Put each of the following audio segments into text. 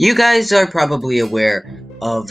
You guys are probably aware of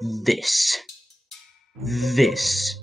this. This.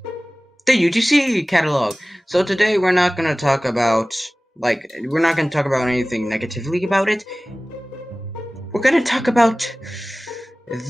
The UGC catalog. So today we're not gonna talk about, like, we're not gonna talk about anything negatively about it. We're gonna talk about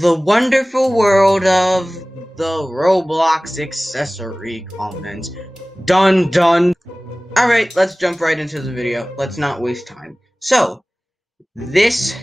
the wonderful world of the Roblox accessory comments. Done, done. Alright, let's jump right into the video. Let's not waste time. So, this,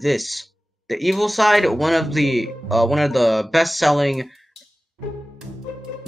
this, the evil side, one of the, uh, one of the best-selling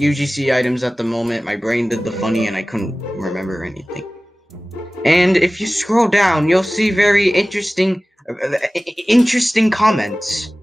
UGC items at the moment. My brain did the funny and I couldn't remember anything. And if you scroll down, you'll see very interesting, uh, interesting comments.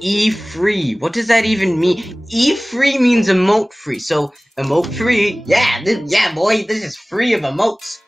E free. What does that even mean? E free means emote free. So emote free. Yeah, this, yeah, boy, this is free of emotes.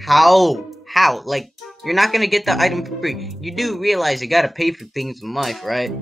How? How? Like you're not gonna get the item for free. You do realize you gotta pay for things in life, right?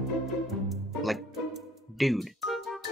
Like, dude.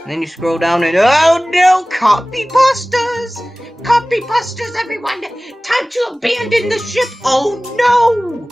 And then you scroll down and oh no, copy busters! Copy busters, everyone! Time to abandon the ship! Oh no!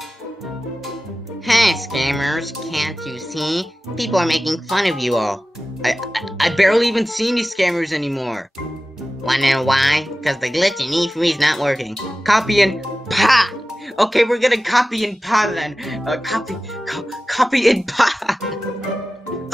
Hey, scammers, can't you see? People are making fun of you all. I, I, barely even see any scammers anymore. Know why? Because the glitch in E3 is not working. Copy and pa! Okay, we're gonna copy and pa then. Uh, copy, co copy and pa!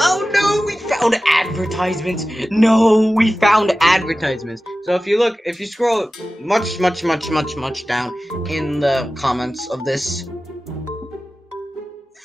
Oh no, we found advertisements. No, we found advertisements. So if you look, if you scroll much, much, much, much, much down in the comments of this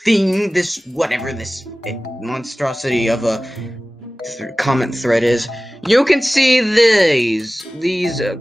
thing, this whatever this monstrosity of a th comment thread is, you can see these these uh,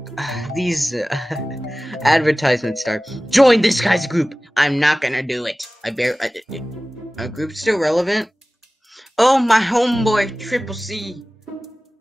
these uh, advertisements start. Join this guy's group. I'm not gonna do it. I bear. A group still relevant. Oh, my homeboy Triple C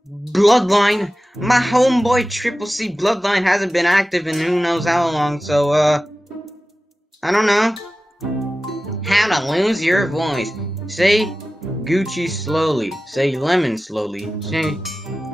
Bloodline. My homeboy Triple C Bloodline hasn't been active in who knows how long, so, uh, I don't know. How to lose your voice. Say Gucci slowly. Say lemon slowly. Say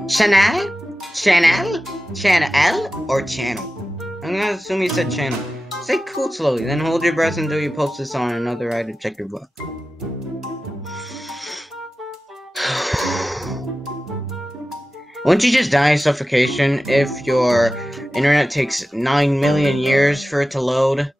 Chanel? Chanel? Channel? Or channel? I'm gonna assume you said channel. Say cool slowly, then hold your breath until you post this on another item. Check your book. Wouldn't you just die of suffocation if your internet takes 9 million years for it to load?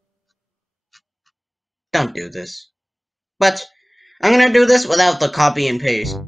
Don't do this. But, I'm gonna do this without the copy and paste.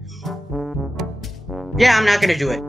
Yeah, I'm not gonna do it.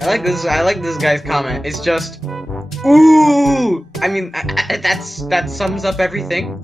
I like this, I like this guy's comment. It's just, ooh! I mean, I, I, that's, that sums up everything.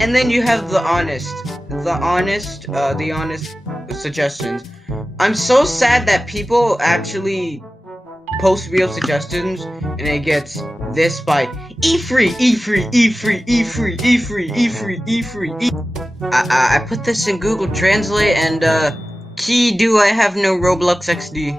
And then you have the honest, the honest, uh, the honest suggestions. I'm so sad that people actually post real suggestions and it gets this by E free, E free, E free, E free, E free, E free, E free, E. I, I, put this in Google Translate and uh, key do I have no Roblox XD.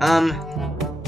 Um,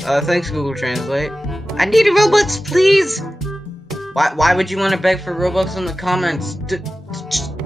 uh, thanks Google Translate. I need a Robux, please. Why, why would you want to beg for Robux in the comments? D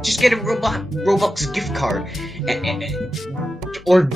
just get a Roblox, Robux gift card. And, or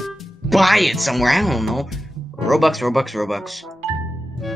buy it somewhere, I don't know. Robux, Robux, Robux.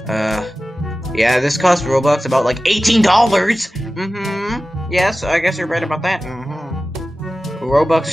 Uh, yeah, this costs Robux about like $18! Mm-hmm. Yes, I guess you're right about that. Mm-hmm. Robux.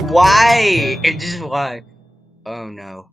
why? It just why? Oh no.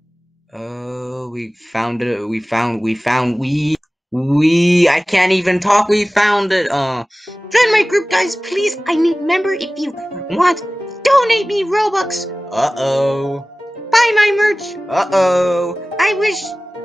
Oh, we found it. We found, we found, we we, I can't even talk, we found it, uh. Join my group, guys, please, I need member if you want. Donate me Robux. Uh-oh. Buy my merch. Uh-oh. I wish,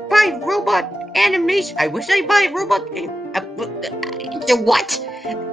buy robot animation, I wish I buy robot, uh, uh, what?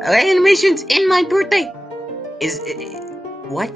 Animations in my birthday. Is, uh, what?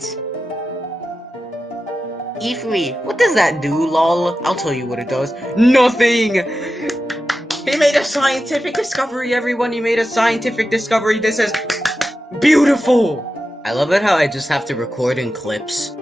E3. What does that do, lol? I'll tell you what it does. Nothing! He made a scientific discovery, everyone. He made a scientific discovery. This is beautiful. I love it how I just have to record in clips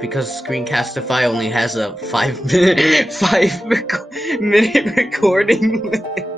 because Screencastify only has a five minute five minute recording.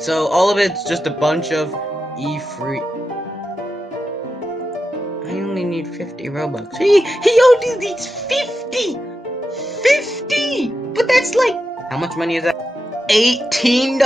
so all of it's just a bunch of E free. I only need 50 Robux. He he only needs 50! 50! But that's like how much money is that? $18!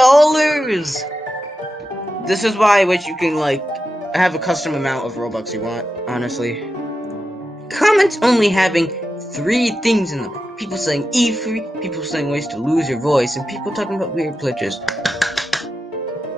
This is why I wish you can, like, have a custom amount of Robux you want, honestly. Comments only having three things in them. People saying E3, people saying ways to lose your voice, and people talking about weird glitches.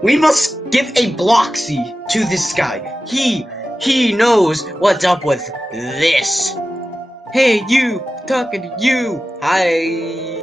We must give a Bloxy to this guy. He, he knows what's up with this. Hey, you, talking to you. Hi.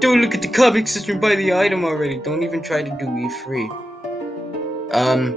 Don't look at the comic system, buy the item already. Don't even try to do E3. Um,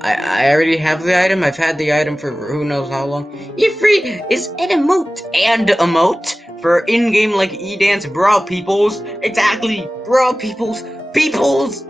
I, I already have the item. I've had the item for who knows how long. E3 is an emote and emote for in-game like E-Dance Brawl Peoples. Exactly, Brawl Peoples. Peoples!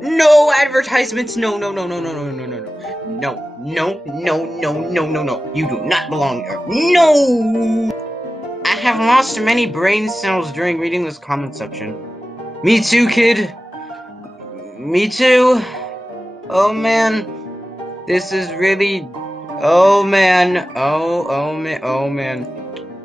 No advertisements. No, no, no, no, no, no, no, no, no. No, no, no, no, no, no, no. You do not belong here. No! I have lost many brain cells during reading this comment section. Me too, kid. Me too. Oh man. This is really. Oh man. Oh, oh man. Oh man.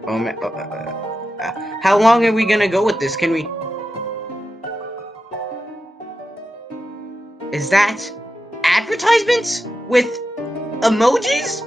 Oh man. Uh, uh, uh, how long are we gonna go with this? Can we. Is that advertisements with emojis?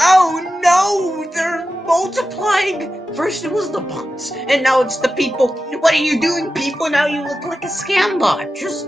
Oh no, they're multiplying. First it was the bots, and now it's the people. What are you doing, people? Now you look like a scam bot. Just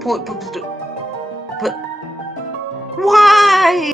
put, put, put why?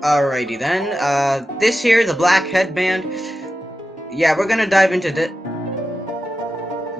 Alrighty then. Uh, this here, the black headband. Yeah, we're gonna dive into the.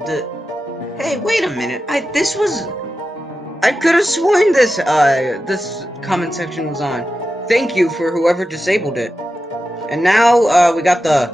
The. Hey, wait a minute. I this was. I could have sworn this uh this comment section was on. Thank you for whoever disabled it. And now uh we got the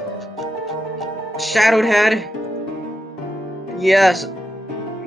shadowed head. Yes.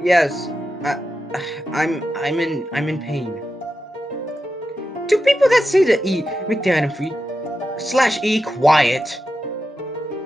Yes. I, I'm I'm in I'm in pain. Do people that say the E make the item free? Slash E quiet.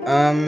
Um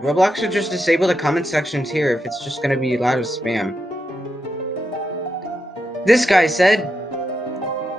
Roblox should just disable the comment sections here if it's just gonna be a lot of spam. This guy said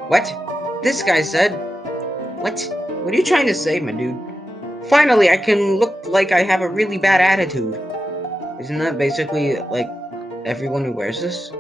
What? This guy said What? What are you trying to say, my dude? Finally, I can look like I have a really bad attitude. Isn't that basically like everyone who wears this?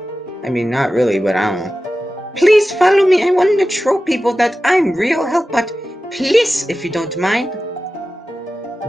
I mean, not really, but I don't know. Please follow me. I want to show people that I'm real help, but please, if you don't mind.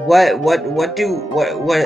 What, what, what do, what, what,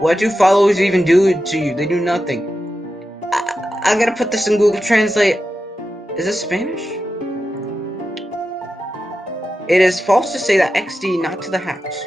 what do followers even do to you? They do nothing. I, gotta put this in Google Translate. Is this Spanish? It is false to say that XD not to the house.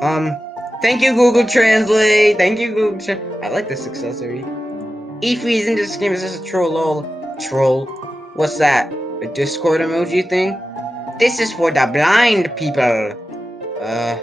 Um, thank you Google Translate. Thank you Google Tra I like this accessory. Eefy isn't this game, is just a troll lol. Troll. What's that? A Discord emoji thing? This is for the blind people. Uh,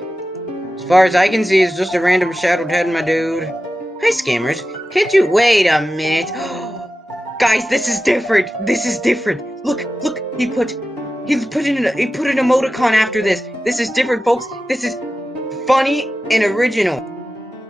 as far as I can see, it's just a random shadowed head, my dude. Hi, scammers. Can't you wait a minute? Guys, this is different. This is different. Look, look. He put, he put in, a, he put an emoticon after this. This is different, folks. This is funny and original.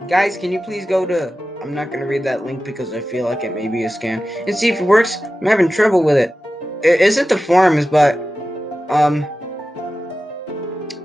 Guys, can you please go to? I'm not gonna read that link because I feel like it may be a scam and see if it works. I'm having trouble with it. It isn't the forums, but um,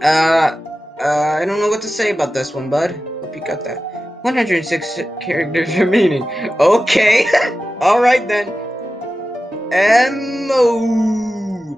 uh, uh, I don't know what to say about this one, bud. Hope you got that. 106 characters remaining. Okay. Alright then. Emo.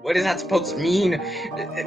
What is that supposed to mean?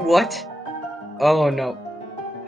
What? Oh no.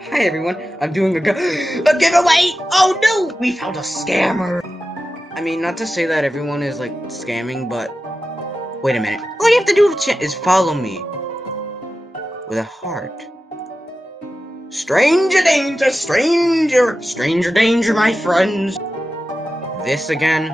Hi everyone. I'm doing a, a giveaway. Oh no! We found a scammer. I mean, not to say that everyone is like scamming, but wait a minute. All you have to do is follow me with a heart. Stranger danger, stranger, stranger danger, my friends. This again.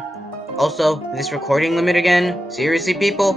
Also, this recording limit again. Seriously, people?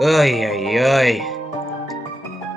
Oy, oy, oy.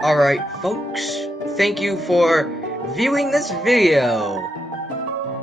Alright, folks. Thank you for viewing this video.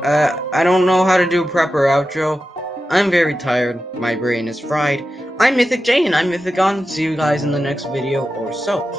Uh, I don't know how to do proper outro. I'm very tired. My brain is fried. I'm Mythik J and I'm Mythic. See you guys in the next video or so.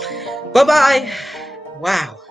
Bye-bye. Wow.